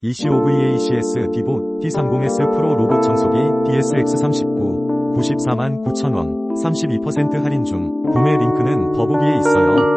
ECOVACS 디보 D30S 프로 로봇 청소기 DSX39 94만 9천원 32% 할인 중 구매 링크는 더보기에 있어요.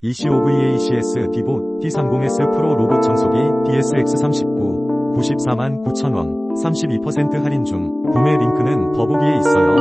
ECOVACS 디보 D30S 프로 로봇 청소기 DSX39 94만 9천원 32% 할인 중 구매 링크는 더보기에 있어요.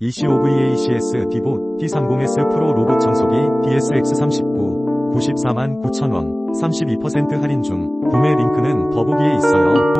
ECOVACS 디보 D30S 프로 로봇 청소기 DSX39 94만 9천원 32% 할인 중 구매 링크는 더보기에 있어요.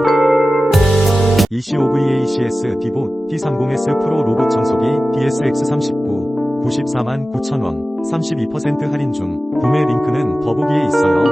ECOVACS 디보 D30S 프로 로봇 청소기 DSX39 94만 9천원 32% 할인 중 구매 링크는 더보기에 있어요.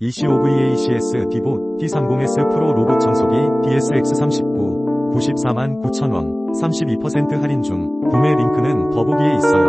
ECOVACS 디보 D30S 프로 로봇 청소기 DSX39 94만 9천원 32% 할인 중 구매 링크는 더보기에 있어요.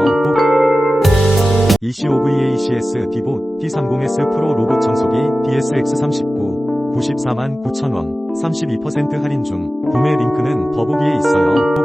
ECOVACS 디보 D30S 프로 로봇 청소기 DSX39 94만 9천원 32% 할인 중 구매 링크는 더보기에 있어요.